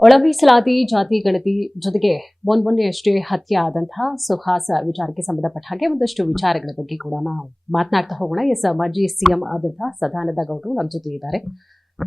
ಒಳ ಮೀಸಲಾತಿ ಜಾತಿ ಗಣತಿ ಜೊತೆಗೆ ಮೊನ್ ಮೊನ್ನೆಯಷ್ಟೇ ಹತ್ಯೆ ಆದಂತಹ ಸುಹಾಸ ವಿಚಾರಕ್ಕೆ ಸಂಬಂಧಪಟ್ಟ ಹಾಗೆ ಒಂದಷ್ಟು ವಿಚಾರಗಳ ಬಗ್ಗೆ ಕೂಡ ನಾವು ಮಾತನಾಡ್ತಾ ಹೋಗೋಣ. ಎಸ್, ಮಾಜಿ ಸಿಎಂ ಆದಂತಹ ಸದಾನಂದ ಗೌಡರು ನಮ್ಮ ಜೊತೆ ಇದ್ದಾರೆ.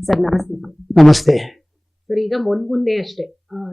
ಸರ್, ನಮಸ್ತೆ. ನಮಸ್ತೆ. ಸರ್, ಈಗ ಮೊನ್ ಮೊನ್ನೆ ಅಷ್ಟೇ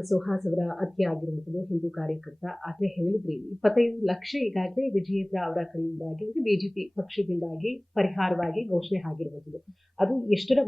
ಸುಹಾಸ್ ಅವರ ಹತ್ಯೆ ಆಗಿರುವಂಥದ್ದು ಹಿಂದೂ ಕಾರ್ಯಕರ್ತ. ಆದರೆ ಹೇಳಿದ್ರಿ, ಇಪ್ಪತ್ತೈದು ಲಕ್ಷ ಈಗಾಗಲೇ ವಿಜಯೇಂದ್ರ ಅವರ ಕಡೆಯಿಂದಾಗಿ ಬಿಜೆಪಿ ಪಕ್ಷದಿಂದಾಗಿ ಪರಿಹಾರವಾಗಿ ಘೋಷಣೆ ಆಗಿರುವಂಥದ್ದು. ಅದು ಎಷ್ಟರ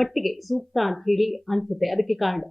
ಮಟ್ಟಿಗೆ ಸೂಕ್ತ ಅಂತ ಹೇಳಿ ಅನಿಸುತ್ತೆ, ಅದಕ್ಕೆ ಕಾರಣ?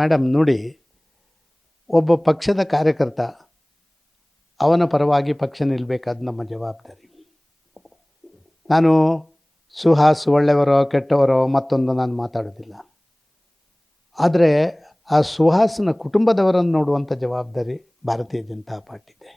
ಮೇಡಮ್, ನೋಡಿ, ಒಬ್ಬ ಪಕ್ಷದ ಕಾರ್ಯಕರ್ತ, ಅವನ ಪರವಾಗಿ ಪಕ್ಷ ನಿಲ್ಲಬೇಕಾದ ನಮ್ಮ ಜವಾಬ್ದಾರಿ. ನಾನು ಸುಹಾಸ್ ಒಳ್ಳೆಯವರೋ ಕೆಟ್ಟವರೋ ಮತ್ತೊಂದು ನಾನು ಮಾತಾಡೋದಿಲ್ಲ. ಆದರೆ ಆ ಸುಹಾಸನ ಕುಟುಂಬದವರನ್ನು ನೋಡುವಂಥ ಜವಾಬ್ದಾರಿ ಭಾರತೀಯ ಜನತಾ ಪಾರ್ಟಿದೆ.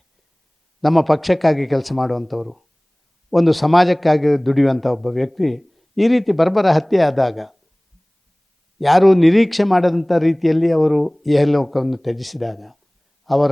ನಮ್ಮ ಪಕ್ಷಕ್ಕಾಗಿ ಕೆಲಸ ಮಾಡುವಂಥವರು, ಒಂದು ಸಮಾಜಕ್ಕಾಗಿ ದುಡಿಯುವಂಥ ಒಬ್ಬ ವ್ಯಕ್ತಿ ಈ ರೀತಿ ಬರ್ಬರ ಹತ್ಯೆ ಆದಾಗ ಯಾರೂ ನಿರೀಕ್ಷೆ ಮಾಡದಂಥ ರೀತಿಯಲ್ಲಿ ಅವರು ಏಹಲೋಕವನ್ನು ತ್ಯಜಿಸಿದಾಗ ಅವರ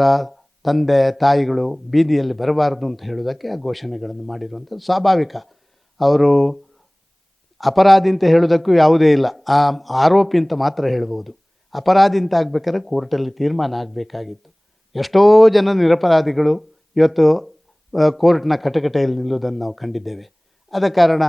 ತಂದೆ, ತಾಯಿಗಳು ಬೀದಿಯಲ್ಲಿ ಬರಬಾರದು ಅಂತ ಹೇಳೋದಕ್ಕೆ ಆ ಘೋಷಣೆಗಳನ್ನು ಮಾಡಿರುವಂಥದ್ದು ಸ್ವಾಭಾವಿಕ. ಅವರು ಅಪರಾಧಿ ಅಂತ ಹೇಳೋದಕ್ಕೂ ಯಾವುದೇ ಇಲ್ಲ. ಆ ಆರೋಪಿ ಅಂತ ಮಾತ್ರ ಹೇಳ್ಬೋದು. ಅಪರಾಧಿ ಅಂತ ಆಗಬೇಕಾದ್ರೆ ಕೋರ್ಟಲ್ಲಿ ತೀರ್ಮಾನ ಆಗಬೇಕಾಗಿತ್ತು. ಎಷ್ಟೋ ಜನ ನಿರಪರಾಧಿಗಳು ಇವತ್ತು ಕೋರ್ಟ್ನ ಕಟಕಟೆಯಲ್ಲಿ ನಿಲ್ಲುವುದನ್ನು ನಾವು ಕಂಡಿದ್ದೇವೆ. ಆದ ಕಾರಣ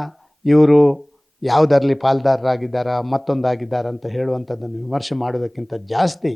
ಇವರು ಯಾವುದರಲ್ಲಿ ಪಾಲ್ದಾರರಾಗಿದ್ದಾರಾ, ಮತ್ತೊಂದಾಗಿದ್ದಾರಾ ಅಂತ ಹೇಳುವಂಥದ್ದನ್ನು ವಿಮರ್ಶೆ ಮಾಡೋದಕ್ಕಿಂತ ಜಾಸ್ತಿ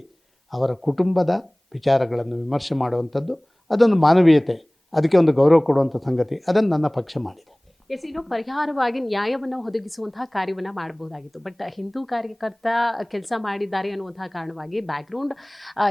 ಅವರ ಕುಟುಂಬದ ವಿಚಾರಗಳನ್ನು ವಿಮರ್ಶೆ ಮಾಡುವಂಥದ್ದು ಅದೊಂದು ಮಾನವೀಯತೆ. ಅದಕ್ಕೆ ಒಂದು ಗೌರವ ಕೊಡುವಂಥ ಸಂಗತಿ. ಅದನ್ನು ನನ್ನ ಪಕ್ಷ ಮಾಡಿದೆ. ಎಸ್, ಇನ್ನು ಪರಿಹಾರವಾಗಿ ನ್ಯಾಯವನ್ನು ಒದಗಿಸುವಂತಹ ಕಾರ್ಯವನ್ನು ಮಾಡಬಹುದಾಗಿತ್ತು. ಬಟ್ ಹಿಂದೂ ಕಾರ್ಯಕರ್ತ ಕೆಲಸ ಮಾಡಿದ್ದಾರೆ ಅನ್ನುವಂತಹ ಕಾರಣವಾಗಿ ಬ್ಯಾಕ್ಗ್ರೌಂಡ್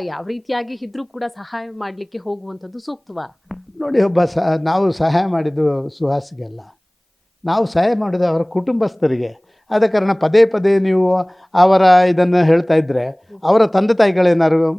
ಯಾವ ರೀತಿಯಾಗಿ ಇದ್ರೂ ಕೂಡ ಸಹಾಯ ಮಾಡಲಿಕ್ಕೆ ಹೋಗುವಂಥದ್ದು ಸೂಕ್ತವ? ನೋಡಿ, ಒಬ್ಬ ಸ, ನಾವು ಸಹಾಯ ಮಾಡಿದ್ದು ಸುಹಾಸಿಗೆಲ್ಲ. ನಾವು ಸಹಾಯ ಮಾಡೋದು ಅವರ ಕುಟುಂಬಸ್ಥರಿಗೆ. ಆದ ಕಾರಣ ಪದೇ ಪದೇ ನೀವು ಅವರ ಇದನ್ನು ಹೇಳ್ತಾ ಇದ್ದರೆ ಅವರ ತಂದೆ ತಾಯಿಗಳೇನಾದ್ರು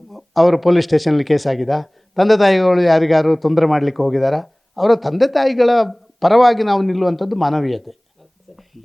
ಅವರು ಪೊಲೀಸ್ ಸ್ಟೇಷನಲ್ಲಿ ಕೇಸ್ ಆಗಿದ? ತಂದೆ ತಾಯಿಗಳು ಯಾರಿಗಾರು ತೊಂದರೆ ಮಾಡಲಿಕ್ಕೆ ಹೋಗಿದ್ದಾರಾ ಅವರ ತಂದೆ ತಾಯಿಗಳ ಪರವಾಗಿ ನಾವು ನಿಲ್ಲುವಂಥದ್ದು ಮಾನವೀಯತೆ.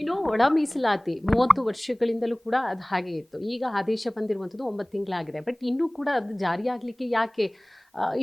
ಇನ್ನು ಒಳ ಮೀಸಲಾತಿ ಮೂವತ್ತು ವರ್ಷಗಳಿಂದಲೂ ಕೂಡ ಅದು ಹಾಗೆ ಇತ್ತು. ಈಗ ಆದೇಶ ಬಂದಿರುವಂಥದ್ದು ಒಂಬತ್ತು ತಿಂಗಳಾಗಿದೆ. ಬಟ್ ಇನ್ನೂ ಕೂಡ ಅದು ಜಾರಿಯಾಗಲಿಕ್ಕೆ ಯಾಕೆ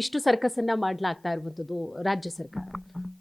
ಇಷ್ಟು ಸರ್ಕಸನ್ನು ಮಾಡಲಾಗ್ತಾ ಇರುವಂಥದ್ದು ರಾಜ್ಯ ಸರ್ಕಾರ?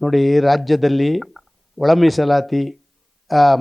ನೋಡಿ ರಾಜ್ಯದಲ್ಲಿ ಒಳ ಮೀಸಲಾತಿ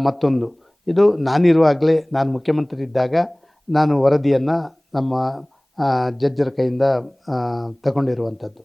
ಮತ್ತೊಂದು. ಇದು ನಾನಿರುವಾಗಲೇ ನಾನು ಮುಖ್ಯಮಂತ್ರಿ ಇದ್ದಾಗ ನಾನು ವರದಿಯನ್ನು ನಮ್ಮ ಜಜ್ಜರ ಜಡ್ಜರ ಕೈಯಿಂದ ತಗೊಂಡಿರುವಂಥದ್ದು.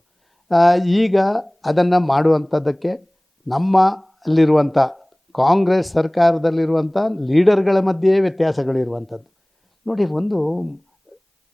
ಈಗ ಅದನ್ನು ಮಾಡುವಂಥದ್ದಕ್ಕೆ ನಮ್ಮ ಅಲ್ಲಿರುವಂಥ ಕಾಂಗ್ರೆಸ್ ಸರ್ಕಾರದಲ್ಲಿರುವಂಥ ಲೀಡರ್ಗಳ ಮಧ್ಯೆ ವ್ಯತ್ಯಾಸಗಳಿರುವಂಥದ್ದು. ನೋಡಿ, ಒಂದು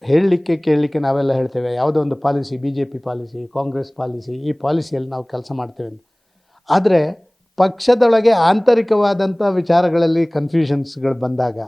ಹೇಳಲಿಕ್ಕೆ ಕೇಳಲಿಕ್ಕೆ ನಾವೆಲ್ಲ ಹೇಳ್ತೇವೆ, ಯಾವುದೋ ಒಂದು policy B J P policy, Congress policy, ಈ ಪಾಲಿಸಿಯಲ್ಲಿ ನಾವು ಕೆಲಸ ಮಾಡ್ತೇವೆ ಅಂತ. ಆದರೆ ಪಕ್ಷದೊಳಗೆ ಆಂತರಿಕವಾದಂಥ ವಿಚಾರಗಳಲ್ಲಿ ಕನ್ಫ್ಯೂಷನ್ಸ್ಗಳು ಬಂದಾಗ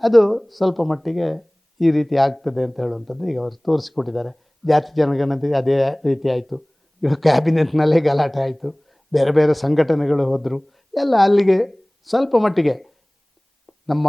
ಅದು ಸ್ವಲ್ಪ ಮಟ್ಟಿಗೆ ಈ ರೀತಿ ಆಗ್ತದೆ ಅಂತ ಹೇಳುವಂಥದ್ದು ಈಗ ಅವರು ತೋರಿಸಿಕೊಟ್ಟಿದ್ದಾರೆ. ಜಾತಿ ಜನಗಣತಿ ಅದೇ ರೀತಿ ಆಯಿತು. ಇವಾಗ ಕ್ಯಾಬಿನೆಟ್ನಲ್ಲೇ ಗಲಾಟೆ ಆಯಿತು. ಬೇರೆ ಬೇರೆ ಸಂಘಟನೆಗಳು ಹೋದರು, ಎಲ್ಲ ಅಲ್ಲಿಗೆ ಸ್ವಲ್ಪ ಮಟ್ಟಿಗೆ ನಮ್ಮ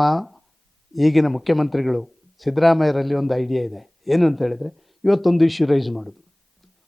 ಈಗಿನ ಮುಖ್ಯಮಂತ್ರಿಗಳು ಸಿದ್ದರಾಮಯ್ಯರಲ್ಲಿ ಒಂದು ಐಡಿಯಾ ಇದೆ. ಏನು ಅಂತ ಹೇಳಿದರೆ, ಇವತ್ತೊಂದು ಇಶ್ಯೂ ರೈಸ್ ಮಾಡೋದು.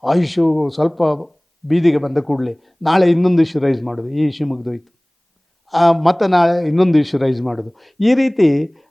ಆ ಇಶ್ಯೂ ಸ್ವಲ್ಪ ಬೀದಿಗೆ ಬಂದ ಕೂಡಲೇ ನಾಳೆ ಇನ್ನೊಂದು ಇಶ್ಯೂ ರೈಸ್ ಮಾಡೋದು. ಈ ಇಶ್ಯೂ ಮುಗಿದೋಯ್ತು. ಮತ್ತು ನಾಳೆ ಇನ್ನೊಂದು ಇಶ್ಯೂ ರೈಸ್ ಮಾಡೋದು. ಈ ರೀತಿ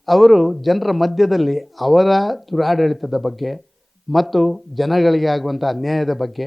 ಅವರು ಜನರ ಮಧ್ಯದಲ್ಲಿ ಅವರ ದುರಾಡಳಿತದ ಬಗ್ಗೆ ಮತ್ತು ಜನಗಳಿಗೆ ಆಗುವಂಥ ಅನ್ಯಾಯದ ಬಗ್ಗೆ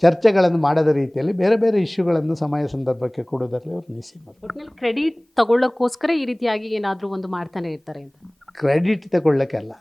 ಚರ್ಚೆಗಳನ್ನು ಮಾಡದ ರೀತಿಯಲ್ಲಿ ಬೇರೆ ಬೇರೆ ಇಶ್ಯೂಗಳನ್ನು ಸಮಯ ಸಂದರ್ಭಕ್ಕೆ ಕೊಡೋದರಲ್ಲಿ ಅವರು ನಿಸಿ ಒಟ್ಟಿನಲ್ಲಿ ಕ್ರೆಡಿಟ್ ತಗೊಳ್ಳೋಕ್ಕೋಸ್ಕರ ಈ ರೀತಿಯಾಗಿ ಏನಾದರೂ ಒಂದು ಮಾಡ್ತಾನೆ ಇರ್ತಾರೆ ಅಂತ. ಕ್ರೆಡಿಟ್ ತಗೊಳ್ಳೋಕ್ಕೆ ಅಲ್ಲ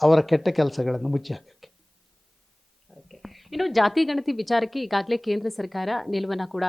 ಅವರ ಕೆಟ್ಟ ಕೆಲಸಗಳನ್ನು ಮುಚ್ಚಿ ಹಾಕೋಕ್ಕೆ ಇನ್ನು ಜಾತಿ ಗಣತಿ ವಿಚಾರಕ್ಕೆ ಈಗಾಗಲೇ ಕೇಂದ್ರ ಸರ್ಕಾರ ನಿಲುವನ್ನ ಕೂಡ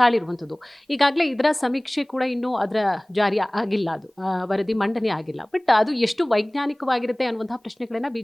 ತಾಳಿರುವಂಥದ್ದು. ಈಗಾಗಲೇ ಇದರ ಸಮೀಕ್ಷೆ ಕೂಡ ಇನ್ನೂ ಅದರ ಜಾರಿ ಆಗಿಲ್ಲ ಅದು ವರದಿ ಮಂಡನೆ ಆಗಿಲ್ಲ. ಬಟ್ ಅದು ಎಷ್ಟು ವೈಜ್ಞಾನಿಕವಾಗಿರುತ್ತೆ ಅನ್ನುವಂತಹ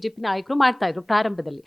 ಜೆ ಪಿ ನಾಯಕರು ಮಾಡ್ತಾ ಇದ್ರು ಪ್ರಾರಂಭದಲ್ಲಿ.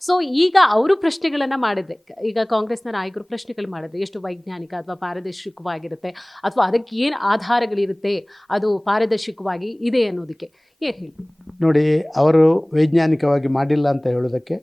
ಸೊ ಈಗ ಅವರು ಪ್ರಶ್ನೆಗಳನ್ನು ಮಾಡಿದ್ರೆ, ಈಗ ಕಾಂಗ್ರೆಸ್ನ ನಾಯಕರು ಪ್ರಶ್ನೆಗಳು ಮಾಡಿದ್ರೆ, ಎಷ್ಟು ವೈಜ್ಞಾನಿಕ ಅಥವಾ ಪಾರದರ್ಶಕವಾಗಿರುತ್ತೆ, ಅಥವಾ ಅದಕ್ಕೆ ಏನು ಆಧಾರಗಳಿರುತ್ತೆ, ಅದು ಪಾರದರ್ಶಕವಾಗಿ ಇದೆ ಅನ್ನೋದಕ್ಕೆ ಏನು ಹೇಳಿ? ನೋಡಿ, ಅವರು ವೈಜ್ಞಾನಿಕವಾಗಿ ಮಾಡಿಲ್ಲ ಅಂತ ಹೇಳೋದಕ್ಕೆ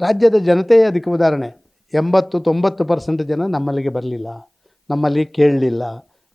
ರಾಜ್ಯದ ಜನತೆಯೇ ಅದಕ್ಕೆ ಉದಾಹರಣೆ. ಎಂಬತ್ತು, ತೊಂಬತ್ತು ಪರ್ಸೆಂಟ್ ಜನ ನಮ್ಮಲ್ಲಿಗೆ ಬರಲಿಲ್ಲ, ನಮ್ಮಲ್ಲಿ ಕೇಳಲಿಲ್ಲ,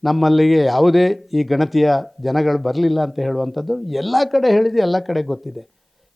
ನಮ್ಮಲ್ಲಿಗೆ ಯಾವುದೇ ಈ ಗಣತಿಯ ಜನಗಳು ಬರಲಿಲ್ಲ ಅಂತ ಹೇಳುವಂಥದ್ದು ಎಲ್ಲ ಕಡೆ ಹೇಳಿದ್ದು ಎಲ್ಲ ಕಡೆ ಗೊತ್ತಿದೆ.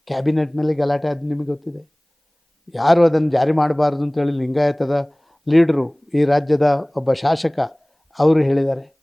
ಕ್ಯಾಬಿನೆಟ್ನಲ್ಲಿ ಗಲಾಟೆ ಅದು ನಿಮಗೆ ಗೊತ್ತಿದೆ. ಯಾರು ಅದನ್ನು ಜಾರಿ ಮಾಡಬಾರ್ದು ಅಂತೇಳಿ ಲಿಂಗಾಯತದ ಲೀಡ್ರು ಈ ರಾಜ್ಯದ ಒಬ್ಬ ಶಾಸಕ ಅವರು ಹೇಳಿದ್ದಾರೆ.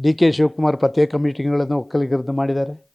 ಡಿ ಕೆ ಶಿವಕುಮಾರ್ ಪ್ರತ್ಯೇಕ ಮೀಟಿಂಗ್ಗಳನ್ನು ಒಕ್ಕಲಿಗರದ್ದು ಮಾಡಿದ್ದಾರೆ.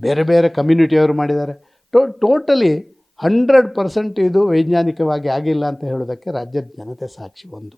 ಬೇರೆ ಬೇರೆ ಕಮ್ಯುನಿಟಿಯವರು ಮಾಡಿದ್ದಾರೆ. ಟೋ ಟೋಟಲಿ ಹಂಡ್ರೆಡ್ ಪರ್ಸೆಂಟ್ ಇದು ವೈಜ್ಞಾನಿಕವಾಗಿ ಆಗಿಲ್ಲ ಅಂತ ಹೇಳೋದಕ್ಕೆ ರಾಜ್ಯದ ಜನತೆ ಸಾಕ್ಷಿ ಒಂದು.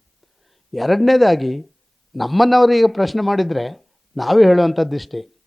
ಎರಡನೇದಾಗಿ ನಮ್ಮನ್ನವರು ಈಗ ಪ್ರಶ್ನೆ ಮಾಡಿದರೆ ನಾವೇ ಹೇಳುವಂಥದ್ದಿಷ್ಟೇ.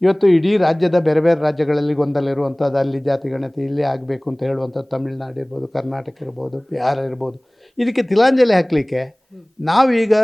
ಇವತ್ತು ಇಡೀ ರಾಜ್ಯದ ಬೇರೆ ಬೇರೆ ರಾಜ್ಯಗಳಲ್ಲಿ ಗೊಂದಲ ಇರುವಂಥದ್ದು, ಅಲ್ಲಿ ಜಾತಿ ಗಣತಿ ಇಲ್ಲಿ ಆಗಬೇಕು ಅಂತ ಹೇಳುವಂಥದ್ದು, ತಮಿಳ್ನಾಡು ಇರ್ಬೋದು, ಕರ್ನಾಟಕ ಇರ್ಬೋದು, ಬಿಹಾರ ಇರ್ಬೋದು. ಇದಕ್ಕೆ ತಿಲಾಂಜಲಿ ಹಾಕಲಿಕ್ಕೆ ನಾವೀಗ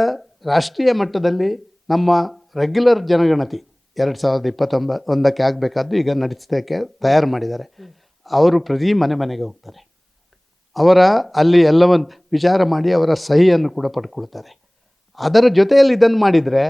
ರಾಷ್ಟ್ರೀಯ ಮಟ್ಟದಲ್ಲಿ ನಮ್ಮ ರೆಗ್ಯುಲರ್ ಜನಗಣತಿ ಎರಡು ಸಾವಿರದ ಇಪ್ಪತ್ತೊಂಬ ಒಂದಕ್ಕೆ ಆಗಬೇಕಾದ್ದು ಈಗ ನಡೆಸೋಕ್ಕೆ ತಯಾರು ಮಾಡಿದ್ದಾರೆ. ಅವರು ಪ್ರತಿ ಮನೆ ಮನೆಗೆ ಹೋಗ್ತಾರೆ. ಅವರ ಅಲ್ಲಿ ಎಲ್ಲವನ್ನು ವಿಚಾರ ಮಾಡಿ ಅವರ ಸಹಿಯನ್ನು ಕೂಡ ಪಡ್ಕೊಳ್ತಾರೆ. ಅದರ ಜೊತೆಯಲ್ಲಿ ಇದನ್ನು ಮಾಡಿದರೆ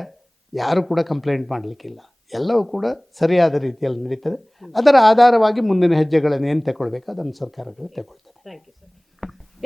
ಯಾರು ಕೂಡ ಕಂಪ್ಲೇಂಟ್ ಮಾಡಲಿಕ್ಕಿಲ್ಲ. ಎಲ್ಲವೂ ಕೂಡ ಸರಿಯಾದ ರೀತಿಯಲ್ಲಿ ನಡೀತದೆ. ಅದರ ಆಧಾರವಾಗಿ ಮುಂದಿನ ಹೆಜ್ಜೆಗಳನ್ನು ಏನು ತಗೊಳ್ಬೇಕು ಅದನ್ನು ಸರ್ಕಾರಗಳು ತಗೊಳ್ತದೆ.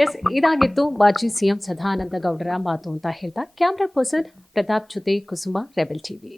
ಎಸ್ ಇದಾಗಿತ್ತು ಮಾಜಿ ಸಿಎಂ ಸದಾನಂದ ಗೌಡರ ಮಾತು ಅಂತ ಹೇಳ್ತಾ ಕ್ಯಾಮ್ರಾ ಪರ್ಸನ್ ಪ್ರತಾಪ್ ಜೊತೆ ಕುಸುಮ ರೆಬೆಲ್ ಟಿವಿ